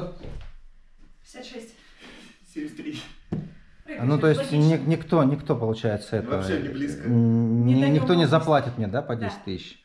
Стоп. 56. 73. А, Ну, то есть ни- никто, никто, получается, это... Вообще не близко. м, Не ни- даём никто не заплатит мне, да, по 10 Да. тысяч?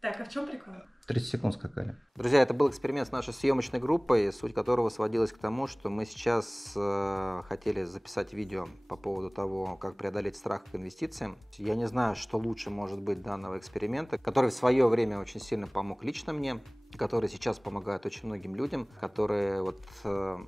Так, а в чем прикол? 30 секунд скакали. Друзья, это был эксперимент с нашей съемочной группой, суть которого сводилась к тому, что мы сейчас э, хотели записать видео по поводу того, как преодолеть страх к инвестициям. Я не знаю, что лучше может быть данного эксперимента, который в свое время очень сильно помог лично мне, который сейчас помогает очень многим людям, которые вот э,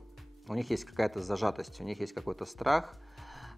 у них есть какая-то зажатость, у них есть какой-то страх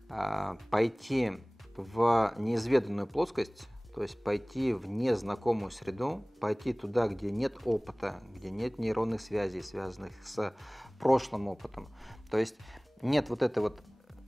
а, пойти в неизведанную плоскость, то есть пойти в незнакомую среду, пойти туда, где нет опыта, где нет нейронных связей, связанных с прошлым опытом. То есть нет вот этой вот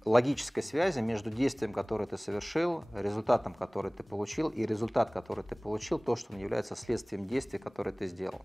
логической связи между действием, которое ты совершил, результатом, который ты получил, и результат, который ты получил, то, что он является следствием действий, которые ты сделал.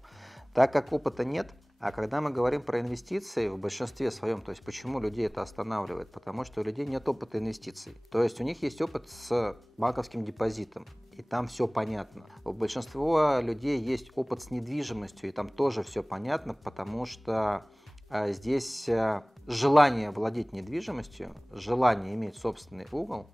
Так как опыта нет, а когда мы говорим про инвестиции, в большинстве своем, то есть почему людей это останавливает? Потому что у людей нет опыта инвестиций. То есть у них есть опыт с банковским депозитом, и там все понятно. У большинства людей есть опыт с недвижимостью, и там тоже все понятно, потому что а, здесь а, желание владеть недвижимостью, желание иметь собственный угол,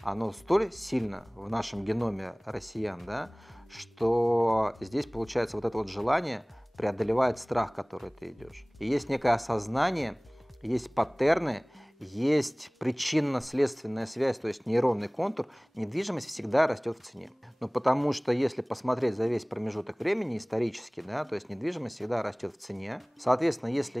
оно столь сильно в нашем геноме россиян, да, что здесь получается вот это вот желание преодолевает страх, который ты идешь. И есть некое осознание, есть паттерны, есть причинно-следственная связь, то есть нейронный контур, недвижимость всегда растет в цене. Ну, потому что если посмотреть за весь промежуток времени исторически, да, то есть недвижимость всегда растет в цене. Соответственно, если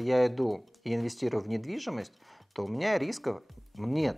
я иду и инвестирую в недвижимость, то у меня рисков нет.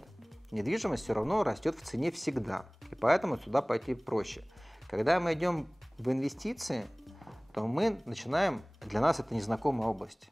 Недвижимость все равно растет в цене всегда. И поэтому сюда пойти проще. Когда мы идем в инвестиции, то мы начинаем, для нас это незнакомая область.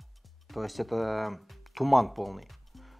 То есть это туман полный.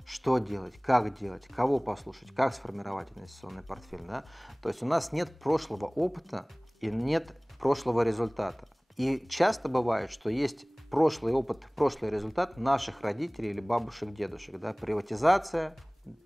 Что делать, как делать, кого послушать, как сформировать инвестиционный портфель. Да? То есть у нас нет прошлого опыта и нет прошлого результата. И часто бывает, что есть прошлый опыт, прошлый результат наших родителей или бабушек, дедушек. Да? Приватизация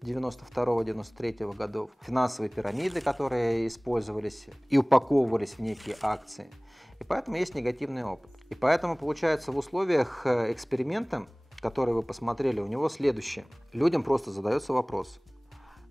92-93 годов, финансовые пирамиды, которые использовались и упаковывались в некие акции. И поэтому есть негативный опыт. И поэтому получается в условиях э, эксперимента, который вы посмотрели, у него следующее. Людям просто задается вопрос,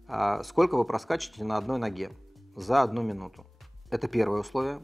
а сколько вы проскачете на одной ноге за одну минуту? Это первое условие,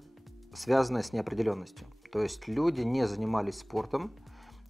связанное с неопределенностью. То есть люди не занимались спортом,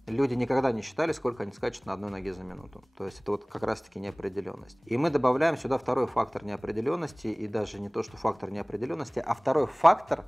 люди никогда не считали, сколько они скачут на одной ноге за минуту. То есть это вот как раз-таки неопределенность. И мы добавляем сюда второй фактор неопределенности, и даже не то, что фактор неопределенности, а второй фактор,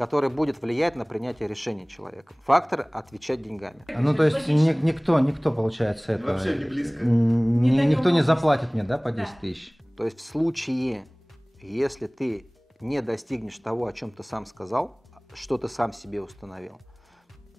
который будет влиять на принятие решений человека. Фактор отвечать деньгами. Ну, то есть ни- никто, никто, получается, это... Вообще не близко. Не ни- даём никто не заплатит мне, да, по 10 Да. тысяч? То есть в случае, если ты не достигнешь того, о чем ты сам сказал, что ты сам себе установил,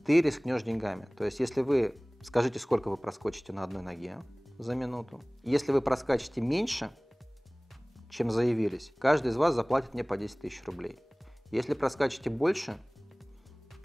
ты рискнешь деньгами. То есть если вы скажите, сколько вы проскочите на одной ноге за минуту, если вы проскачете меньше, чем заявились, каждый из вас заплатит мне по 10 тысяч рублей. Если проскачете больше,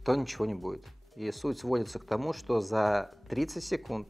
то ничего не будет. И суть сводится к тому, что за 30 секунд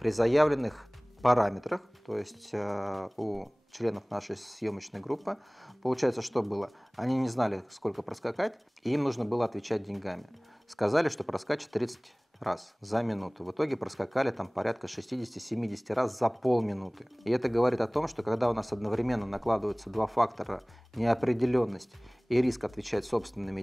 при заявленных параметрах, то есть э, у членов нашей съемочной группы, получается, что было? Они не знали, сколько проскакать, и им нужно было отвечать деньгами. Сказали, что проскачет 30 раз за минуту. В итоге проскакали там порядка 60-70 раз за полминуты. И это говорит о том, что когда у нас одновременно накладываются два фактора неопределенность и риск отвечать собственными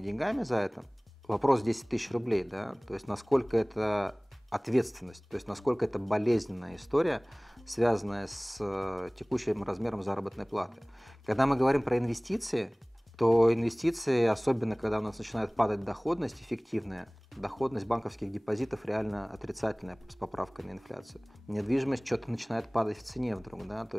деньгами за это, вопрос 10 тысяч рублей, да, то есть насколько это ответственность, то есть насколько это болезненная история, связанная с э, текущим размером заработной платы. Когда мы говорим про инвестиции, то инвестиции, особенно когда у нас начинает падать доходность эффективная, доходность банковских депозитов реально отрицательная с поправкой на инфляцию. Недвижимость что-то начинает падать в цене вдруг, да, то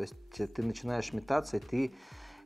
есть ты начинаешь метаться, и ты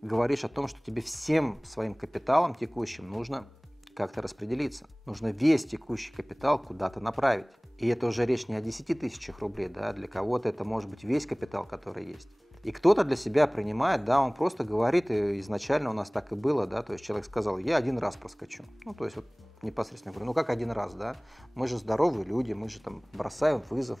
говоришь о том, что тебе всем своим капиталом текущим нужно как-то распределиться. Нужно весь текущий капитал куда-то направить. И это уже речь не о 10 тысячах рублей, да, для кого-то это может быть весь капитал, который есть. И кто-то для себя принимает, да, он просто говорит, и изначально у нас так и было, да, то есть человек сказал, я один раз проскочу. Ну, то есть вот непосредственно говорю, ну как один раз, да, мы же здоровые люди, мы же там бросаем вызов,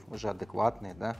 мы же адекватные, да,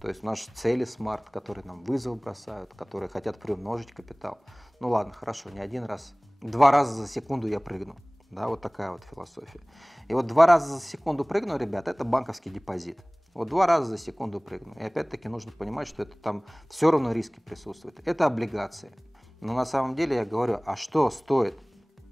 то есть наши цели SMART, которые нам вызов бросают, которые хотят приумножить капитал. Ну ладно, хорошо, не один раз, два раза за секунду я прыгну. Да, вот такая вот философия. И вот два раза за секунду прыгну, ребят, это банковский депозит. Вот два раза за секунду прыгну. И опять-таки нужно понимать, что это там все равно риски присутствуют. Это облигации. Но на самом деле я говорю, а что стоит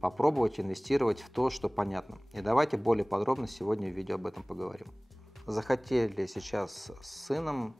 попробовать инвестировать в то, что понятно. И давайте более подробно сегодня в видео об этом поговорим. Захотели сейчас с сыном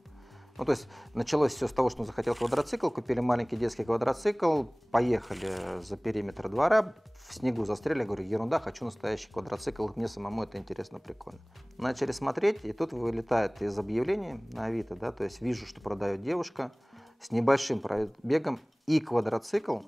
ну, то есть началось все с того, что он захотел квадроцикл, купили маленький детский квадроцикл, поехали за периметр двора, в снегу застряли, говорю, ерунда, хочу настоящий квадроцикл, мне самому это интересно, прикольно. Начали смотреть, и тут вылетает из объявлений на Авито, да, то есть вижу, что продает девушка с небольшим пробегом и квадроцикл,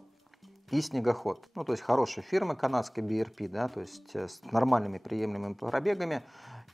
и снегоход. Ну, то есть хорошая фирма, канадская BRP, да, то есть э, с нормальными приемлемыми пробегами,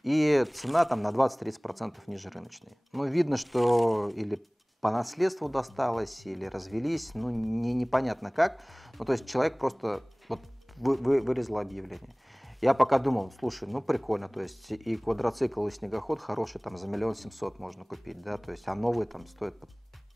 и цена там на 20-30% ниже рыночной. Ну, видно, что или по наследству досталось, или развелись, ну, не, непонятно как. Ну, то есть человек просто вот вы, вы, вырезал объявление. Я пока думал, слушай, ну прикольно, то есть и квадроцикл, и снегоход хороший, там за миллион семьсот можно купить, да, то есть, а новый там стоит,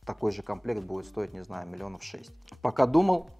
такой же комплект будет стоить, не знаю, миллионов шесть. Пока думал,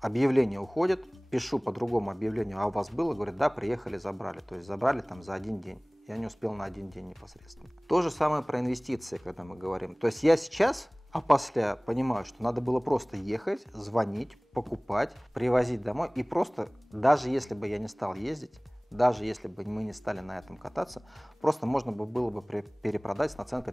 объявление уходит, пишу по другому объявлению, а у вас было? Говорят, да, приехали, забрали. То есть забрали там за один день. Я не успел на один день непосредственно. То же самое про инвестиции, когда мы говорим. То есть я сейчас, а после понимаю, что надо было просто ехать, звонить, покупать, привозить домой. И просто, даже если бы я не стал ездить, даже если бы мы не стали на этом кататься, просто можно было бы перепродать с наценкой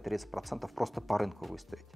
30%, просто по рынку выставить.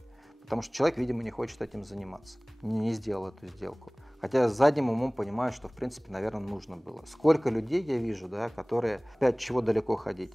Потому что человек, видимо, не хочет этим заниматься, не сделал эту сделку. Хотя задним умом понимаю, что в принципе, наверное, нужно было. Сколько людей я вижу, да, которые опять чего далеко ходить.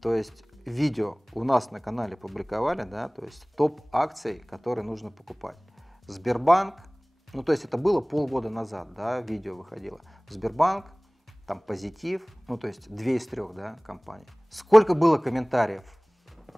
То есть видео у нас на канале публиковали, да, то есть топ акций, которые нужно покупать. Сбербанк, ну то есть это было полгода назад, да, видео выходило. Сбербанк, там позитив, ну то есть две из трех, да, компаний. Сколько было комментариев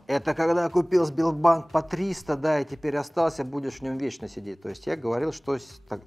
это когда купил Сбербанк по 300, да, и теперь остался, будешь в нем вечно сидеть. То есть я говорил, что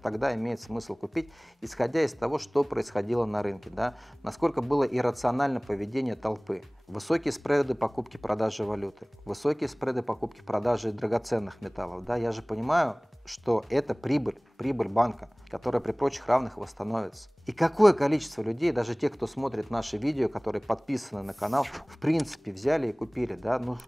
тогда имеет смысл купить, исходя из того, что происходило на рынке, да, насколько было иррационально поведение толпы. Высокие спреды покупки-продажи валюты, высокие спреды покупки-продажи драгоценных металлов. Да, я же понимаю, что это прибыль, прибыль банка, которая при прочих равных восстановится. И какое количество людей, даже те, кто смотрит наши видео, которые подписаны на канал, в принципе взяли и купили. Да? Ну,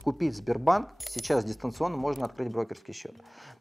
купить Сбербанк сейчас дистанционно можно открыть брокерский счет.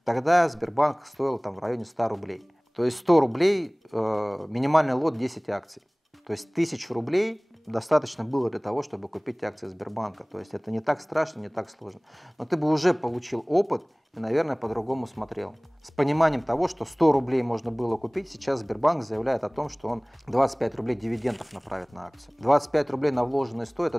Тогда Сбербанк стоил там в районе 100 рублей. То есть 100 рублей, э, минимальный лот 10 акций. То есть 1000 рублей достаточно было для того, чтобы купить акции Сбербанка. То есть это не так страшно, не так сложно. Но ты бы уже получил опыт и, наверное, по-другому смотрел. С пониманием того, что 100 рублей можно было купить, сейчас Сбербанк заявляет о том, что он 25 рублей дивидендов направит на акцию. 25 рублей на вложенные 100 – это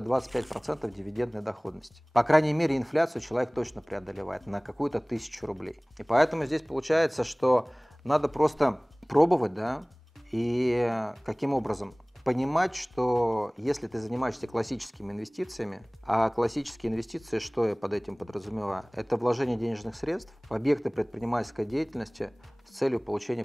25% дивидендной доходности. По крайней мере, инфляцию человек точно преодолевает на какую-то тысячу рублей. И поэтому здесь получается, что надо просто пробовать, да, и каким образом? Понимать, что если ты занимаешься классическими инвестициями, а классические инвестиции, что я под этим подразумеваю? Это вложение денежных средств в объекты предпринимательской деятельности с целью получения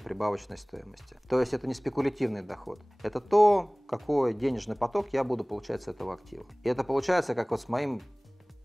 прибавочной стоимости. То есть это не спекулятивный доход. Это то, какой денежный поток я буду получать с этого актива. И это получается, как вот с моим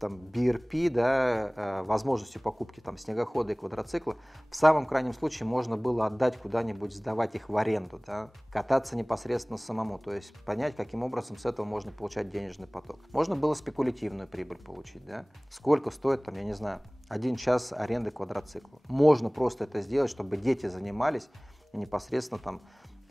там, BRP, да, э, возможностью покупки там, снегохода и квадроцикла, в самом крайнем случае можно было отдать куда-нибудь, сдавать их в аренду, да, кататься непосредственно самому, то есть понять, каким образом с этого можно получать денежный поток. Можно было спекулятивную прибыль получить, да, сколько стоит, там, я не знаю, один час аренды квадроцикла. Можно просто это сделать, чтобы дети занимались непосредственно там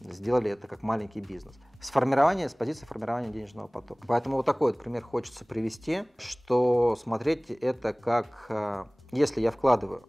сделали это как маленький бизнес. Сформирование с позиции формирования денежного потока. Поэтому вот такой вот пример хочется привести, что смотреть это как, э, если я вкладываю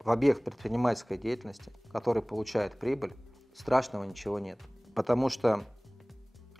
в объект предпринимательской деятельности, который получает прибыль, страшного ничего нет. Потому что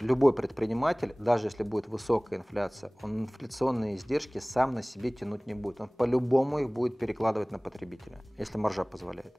любой предприниматель, даже если будет высокая инфляция, он инфляционные издержки сам на себе тянуть не будет. Он по-любому их будет перекладывать на потребителя, если маржа позволяет.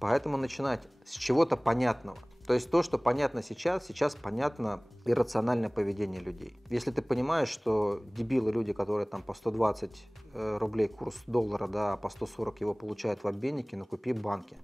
Поэтому начинать с чего-то понятного. То есть то, что понятно сейчас, сейчас понятно иррациональное поведение людей. Если ты понимаешь, что дебилы люди, которые там по 120 э, рублей курс доллара, да, а по 140 его получают в обменнике, ну купи банки.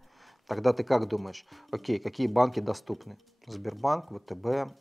Тогда ты как думаешь, окей, какие банки доступны? Сбербанк, ВТБ,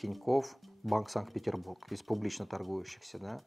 Тиньков, Банк Санкт-Петербург, из публично торгующихся, да?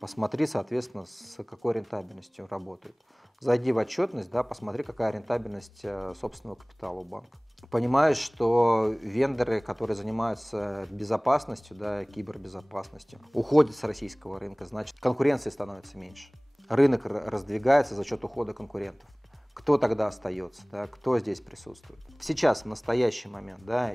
Посмотри, соответственно, с какой рентабельностью работают. Зайди в отчетность, да, посмотри, какая рентабельность э, собственного капитала у банка. понимаешь, что вендоры, которые занимаются безопасностью, да, кибербезопасностью, уходят с российского рынка, значит, конкуренции становится меньше. Рынок раздвигается за счет ухода конкурентов. Кто тогда остается, да, кто здесь присутствует? Сейчас, в настоящий момент, да,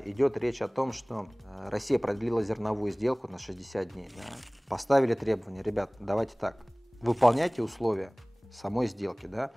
идет речь о том, что э, Россия продлила зерновую сделку на 60 дней. Да. Поставили требования, ребят, давайте так, выполняйте условия самой сделки. Да.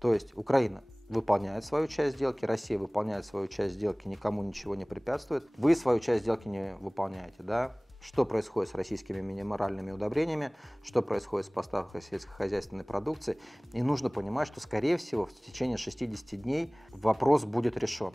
То есть Украина выполняет свою часть сделки, Россия выполняет свою часть сделки, никому ничего не препятствует. Вы свою часть сделки не выполняете, да? Что происходит с российскими минеральными удобрениями, что происходит с поставкой сельскохозяйственной продукции. И нужно понимать, что, скорее всего, в течение 60 дней вопрос будет решен.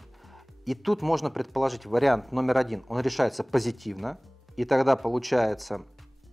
И тут можно предположить вариант номер один. Он решается позитивно, и тогда получается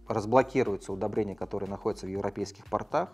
разблокируется удобрение, которое находится в европейских портах,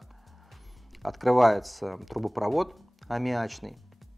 открывается трубопровод, аммиачный.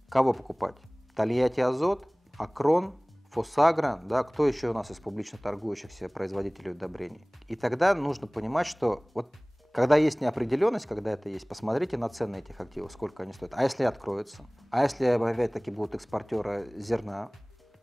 Кого покупать? Тольятти Азот, Акрон, Фосагра, да, кто еще у нас из публично торгующихся производителей удобрений. И тогда нужно понимать, что вот когда есть неопределенность, когда это есть, посмотрите на цены этих активов, сколько они стоят. А если откроются? А если опять-таки будут экспортеры зерна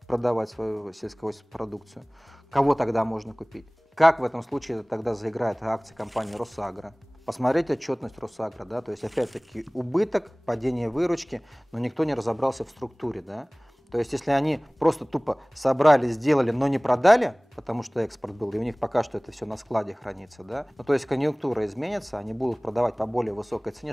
продавать свою сельскую продукцию? Кого тогда можно купить? Как в этом случае тогда заиграет акции компании Росагра? Посмотреть отчетность Росагра, да, то есть опять-таки убыток, падение выручки, но никто не разобрался в структуре, да. То есть если они просто тупо собрали, сделали, но не продали, потому что экспорт был, и у них пока что это все на складе хранится, да, ну то есть конъюнктура изменится, они будут продавать по более высокой цене,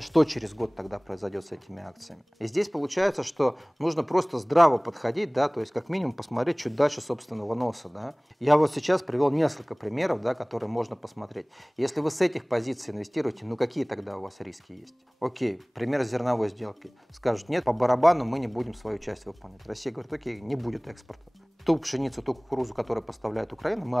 что через год тогда произойдет с этими акциями. И здесь получается, что нужно просто здраво подходить, да, то есть как минимум посмотреть чуть дальше собственного носа, да. Я вот сейчас привел несколько примеров, да, которые можно посмотреть. Если вы с этих позиций инвестируете, ну какие тогда у вас риски есть? Окей, пример зерновой сделки. Скажут, нет, по барабану мы не будем свою часть выполнять. Россия говорит, окей, не будет экспорта ту пшеницу, ту кукурузу, которую поставляет Украина, мы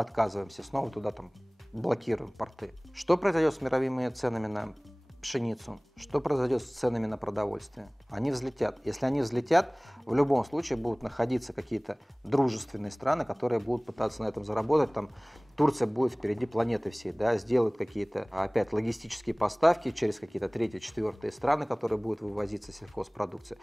отказываемся, снова туда там блокируем порты. Что произойдет с мировыми ценами на пшеницу? Что произойдет с ценами на продовольствие? Они взлетят. Если они взлетят, в любом случае будут находиться какие-то дружественные страны, которые будут пытаться на этом заработать. Там Турция будет впереди планеты всей, да, сделают какие-то опять логистические поставки через какие-то третьи, четвертые страны, которые будут вывозиться сельхозпродукция.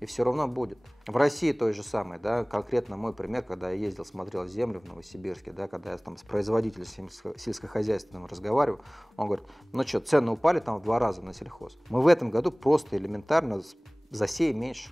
И все равно будет. В России то же самое, да, конкретно мой пример, когда я ездил, смотрел землю в Новосибирске, да, когда я там с производителем сельскохозяйственным разговаривал, он говорит, ну что, цены упали там в два раза на сельхоз. Мы в этом году просто элементарно засеем меньше.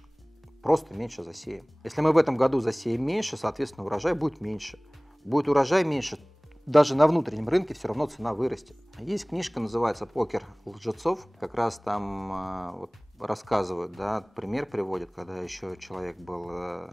Просто меньше засеем. Если мы в этом году засеем меньше, соответственно, урожай будет меньше. Будет урожай меньше, даже на внутреннем рынке все равно цена вырастет. Есть книжка, называется «Покер лжецов». Как раз там э, вот, рассказывают, да, пример приводят, когда еще человек был э,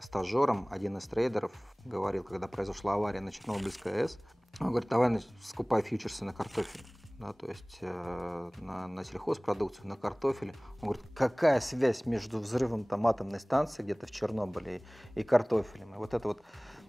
стажером, один из трейдеров говорил, когда произошла авария на Чернобыльской АЭС, он говорит, давай скупай фьючерсы на картофель. Да, то есть э, на, на сельхозпродукцию, на картофель. Он говорит, какая связь между взрывом там, атомной станции где-то в Чернобыле и, и картофелем. И вот это вот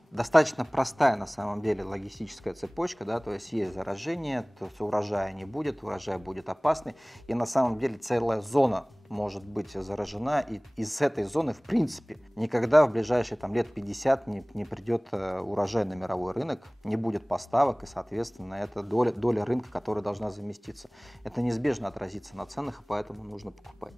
достаточно простая на самом деле логистическая цепочка, да, то есть есть заражение, то есть урожая не будет, урожай будет опасный, и на самом деле целая зона может быть заражена, и из этой зоны, в принципе, никогда в ближайшие там, лет 50 не, не придет э, урожай на мировой рынок, не будет поставок, и, соответственно, это доля, доля рынка, которая должна заместиться. Это неизбежно отразится на ценах, и поэтому нужно покупать.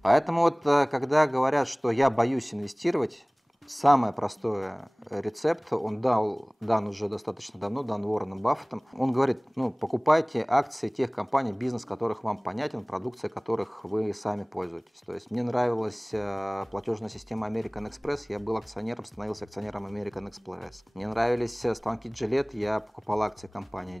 Поэтому вот, э, когда говорят, что я боюсь инвестировать, Самый простой э, рецепт, он дал, дан уже достаточно давно, дан Уорреном Баффетом. Он говорит, ну, покупайте акции тех компаний, бизнес которых вам понятен, продукция которых вы сами пользуетесь. То есть мне нравилась э, платежная система American Express, я был акционером, становился акционером American Express. Мне нравились э, станки Gillette, я покупал акции компании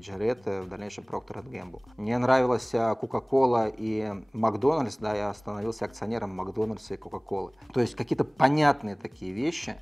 Gillette, в дальнейшем Procter Gamble. Мне нравилась Coca-Cola и Макдональдс, да, я становился акционером Макдональдса и Coca-Cola. То есть какие-то понятные такие вещи, вещи,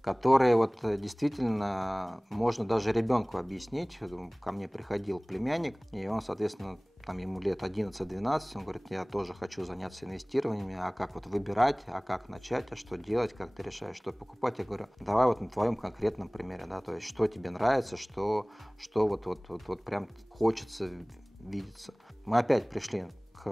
которые вот э, действительно можно даже ребенку объяснить. Ко мне приходил племянник, и он, соответственно, там ему лет 11-12, он говорит, я тоже хочу заняться инвестированиями, а как вот выбирать, а как начать, а что делать, как ты решаешь, что покупать. Я говорю, давай вот на твоем конкретном примере, да, то есть что тебе нравится, что, что вот, вот, вот, вот прям хочется видеться. Мы опять пришли к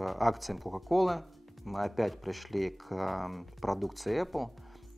акциям Coca-Cola, мы опять пришли к продукции Apple,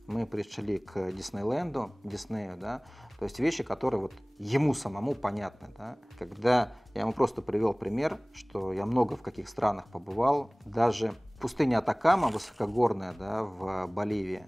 мы пришли к Диснейленду, Диснею, да, то есть вещи, которые вот ему самому понятны, да. Когда я ему просто привел пример, что я много в каких странах побывал, даже пустыня Атакама, высокогорная, да, в Боливии,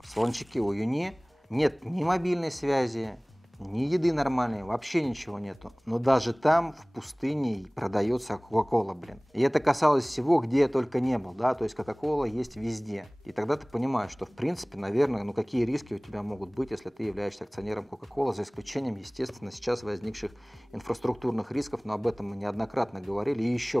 в Солончаке у Юни нет ни мобильной связи, ни еды нормальной, вообще ничего нету. Но даже там, в пустыне, продается Кока-Кола, блин. И это касалось всего, где я только не был, да, то есть Кока-Кола есть везде. И тогда ты понимаешь, что, в принципе, наверное, ну какие риски у тебя могут быть, если ты являешься акционером Кока-Кола, за исключением, естественно, сейчас возникших инфраструктурных рисков, но об этом мы неоднократно говорили и еще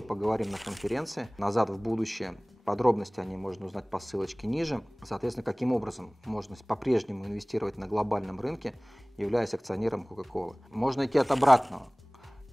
поговорим на конференции «Назад в будущее». Подробности о ней можно узнать по ссылочке ниже. Соответственно, каким образом можно по-прежнему инвестировать на глобальном рынке, являясь акционером Coca-Cola. Можно идти от обратного.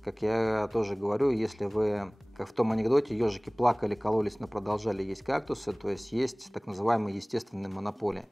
Как я тоже говорю, если вы, как в том анекдоте, ежики плакали, кололись, но продолжали есть кактусы, то есть есть так называемая естественная монополия.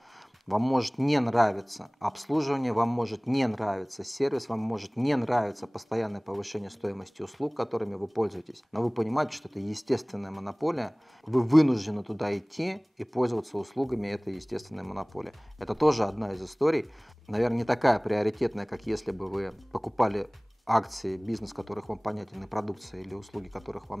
Вам может не нравиться обслуживание, вам может не нравиться сервис, вам может не нравиться постоянное повышение стоимости услуг, которыми вы пользуетесь. Но вы понимаете, что это естественная монополия, вы вынуждены туда идти и пользоваться услугами этой естественной монополии. Это тоже одна из историй, наверное, не такая приоритетная, как если бы вы покупали акции, бизнес которых вам понятен, и продукция или услуги которых вам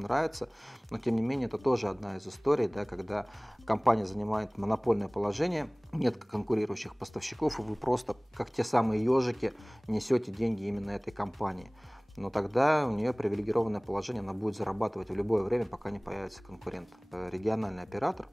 нравятся. Но тем не менее, это тоже одна из историй, да, когда компания занимает монопольное положение, нет конкурирующих поставщиков, и вы просто, как те самые ежики, несете деньги именно этой компании. Но тогда у нее привилегированное положение, она будет зарабатывать в любое время, пока не появится конкурент. Э, региональный оператор,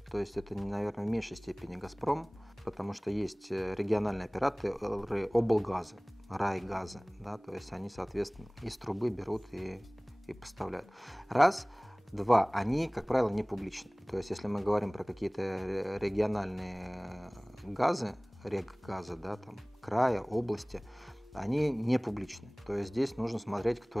то есть это, наверное, в меньшей степени «Газпром», потому что есть э, региональные операторы облгаза, райгазы, да, то есть они, соответственно, из трубы берут и, и поставляют. Раз, два, они, как правило, не публичны. То есть если мы говорим про какие-то региональные газы, реггазы, да, там, края, области, они не публичны. То есть здесь нужно смотреть, кто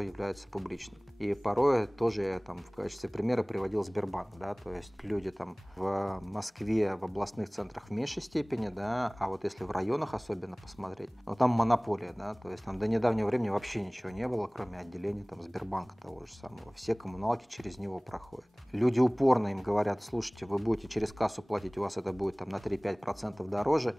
является публичным. И порой тоже я там в качестве примера приводил Сбербанк, да, то есть люди там в Москве, в областных центрах в меньшей степени, да, а вот если в районах особенно посмотреть, ну там монополия, да, то есть там до недавнего времени вообще ничего не было, кроме отделения там Сбербанка того же самого. Все коммуналки через него проходят. Люди упорно им говорят, слушайте, вы будете через кассу платить, у вас это будет там на 3-5% дороже,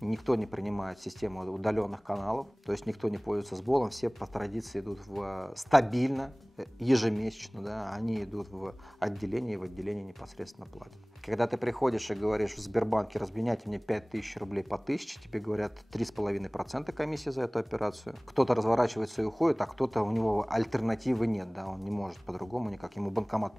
никто не принимает систему удаленных каналов, то есть никто не пользуется сболом, все по традиции идут в стабильно, э, ежемесячно, да, они идут в отделение и в отделении непосредственно платят. Когда ты приходишь и говоришь в Сбербанке, разменяйте мне 5000 рублей по 1000, тебе говорят 3,5% комиссии за эту операцию. Кто-то разворачивается и уходит, а кто-то, у него альтернативы нет, да, он не может по-другому никак. Ему банкомат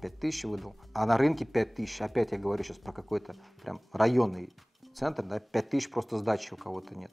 5000 выдал, а на рынке 5000, опять я говорю сейчас про какой-то прям районный центр, да, 5000 просто сдачи у кого-то нет.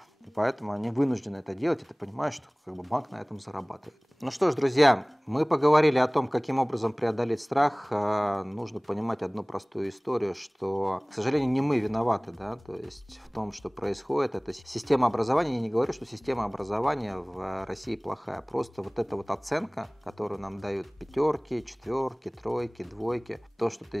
И поэтому они вынуждены это делать, и ты понимаешь, что как бы, банк на этом зарабатывает. Ну что ж, друзья, мы поговорили о том, каким образом преодолеть страх. А, нужно понимать одну простую историю, что, к сожалению, не мы виноваты, да, то есть в том, что происходит. Это система образования. Я не говорю, что система образования в России плохая. Просто вот эта вот оценка, которую нам дают пятерки, четверки, тройки, двойки, то, что ты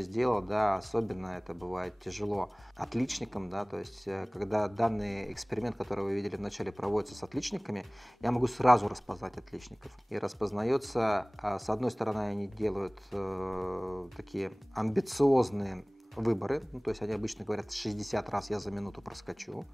сделал, да, особенно это бывает тяжело отличникам, да, то есть э, когда данный эксперимент, который вы видели вначале, проводится с отличниками, я могу сразу распознать отличников. И распознается, а, с одной стороны, они делают э, такие амбициозные выборы, ну, то есть они обычно говорят 60 раз я за минуту проскочу,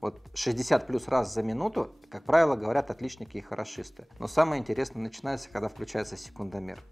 вот 60 плюс раз за минуту, как правило, говорят отличники и хорошисты. Но самое интересное начинается, когда включается секундомер.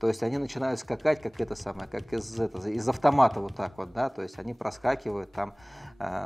То есть они начинают скакать, как это самое, как из, это, из автомата вот так вот, да, то есть они проскакивают там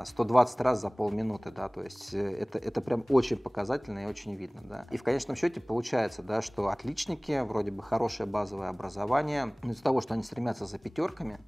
120 э, раз за полминуты, да, то есть э, это, это прям очень показательно и очень видно, да. И в конечном счете получается, да, что отличники, вроде бы хорошее базовое образование, из-за того, что они стремятся за пятерками,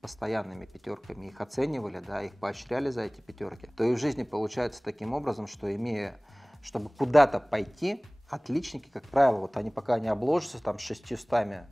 постоянными пятерками их оценивали, да, их поощряли за эти пятерки, то и в жизни получается таким образом, что имея, чтобы куда-то пойти, отличники, как правило, вот они пока не обложатся там 600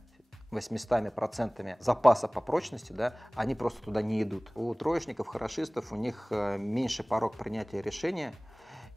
800 процентами запаса по прочности, да, они просто туда не идут. У троечников, хорошистов, у них э, меньше порог принятия решения,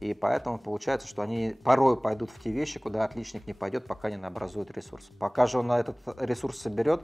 и поэтому получается, что они порой пойдут в те вещи, куда отличник не пойдет, пока не наобразует ресурс. Пока же он на этот ресурс соберет,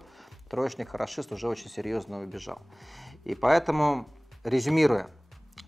троечник, хорошист уже очень серьезно убежал. И поэтому, резюмируя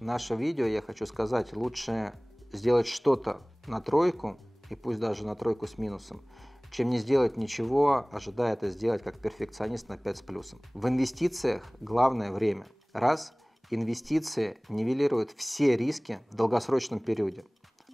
наше видео, я хочу сказать, лучше сделать что-то на тройку, и пусть даже на тройку с минусом, чем не сделать ничего, ожидая это сделать как перфекционист на 5 с плюсом. В инвестициях главное время. Раз, инвестиции нивелируют все риски в долгосрочном периоде.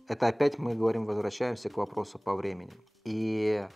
Это опять мы говорим, возвращаемся к вопросу по времени. И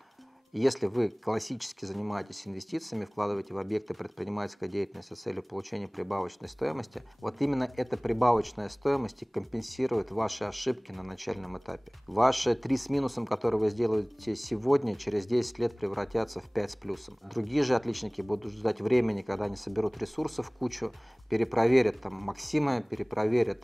Если вы классически занимаетесь инвестициями, вкладываете в объекты предпринимательской деятельности с целью получения прибавочной стоимости, вот именно эта прибавочная стоимость и компенсирует ваши ошибки на начальном этапе. Ваши три с минусом, которые вы сделаете сегодня, через 10 лет превратятся в 5 с плюсом. Другие же отличники будут ждать времени, когда они соберут ресурсов кучу, перепроверят там Максима, перепроверят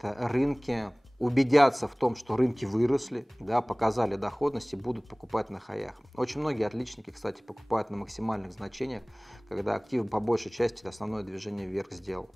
рынки, убедятся в том, что рынки выросли, да, показали доходность и будут покупать на хаях. Очень многие отличники, кстати, покупают на максимальных значениях, когда актив по большей части основное движение вверх сделал.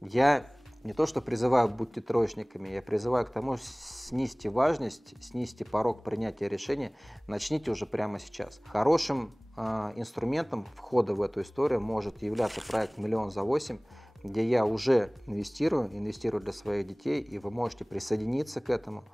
Я не то что призываю будьте троечниками, я призываю к тому, снизьте важность, снизьте порог принятия решения, начните уже прямо сейчас. Хорошим э, инструментом входа в эту историю может являться проект «Миллион за 8», где я уже инвестирую, инвестирую для своих детей, и вы можете присоединиться к этому,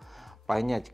понять,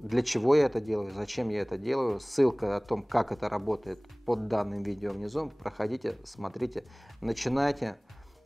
для чего я это делаю, зачем я это делаю. Ссылка о том, как это работает под данным видео внизу. Проходите, смотрите, начинайте.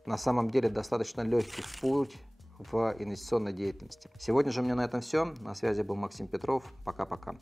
На самом деле достаточно легкий путь в инвестиционной деятельности. Сегодня же у меня на этом все. На связи был Максим Петров. Пока-пока.